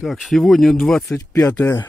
Так, сегодня 25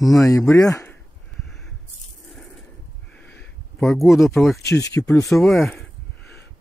ноября. Погода практически плюсовая.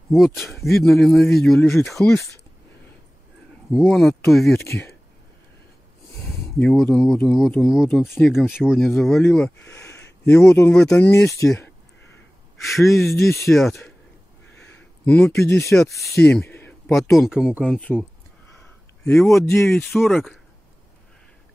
Вот видно ли на видео лежит хлыст. Вон от той ветки. И вот он, вот он, вот он, вот он. Снегом сегодня завалило. И вот он в этом месте 60. Ну, 57 по тонкому концу. И вот 9.40.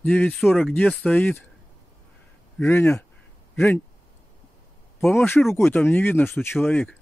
9.40 где стоит Женя? Жень, помаши рукой, там не видно, что человек.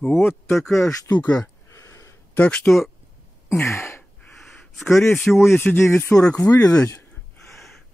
Вот такая штука. Так что, скорее всего, если 9.40 вырезать,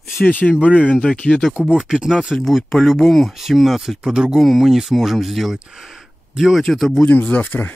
все 7 бревен такие, это кубов 15 будет по-любому 17. По-другому мы не сможем сделать. Делать это будем завтра.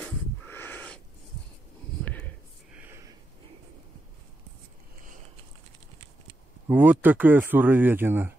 Вот такая суровятина.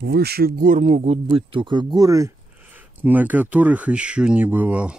Выше гор могут быть только горы, на которых еще не бывал.